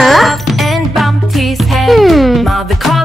Huh? And bumped his head. Hmm. Mother called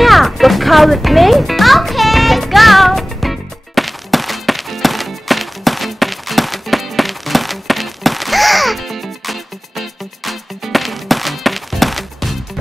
Mia, will come with me? Okay, let's go!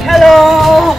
Hello.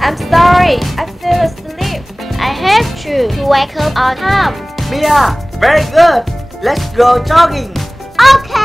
I'm sorry. I fell asleep. I have you to wake up on time. Mia, very good. Let's go jogging. Okay.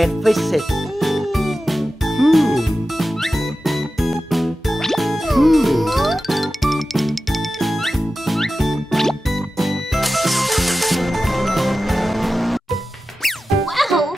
their hmm. Wow.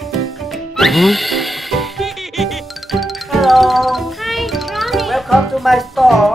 Hello. Hi, Johnny. Welcome to my store.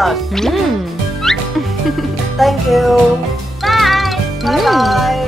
salad. Mm. Thank you. Bye. Bye-bye.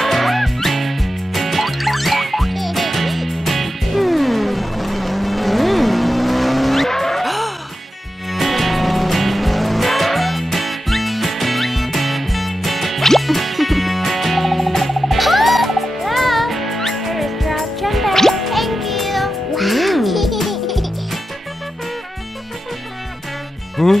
Hmm?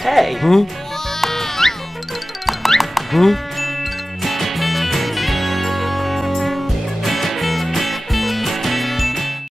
Hey. Hmm? Hmm?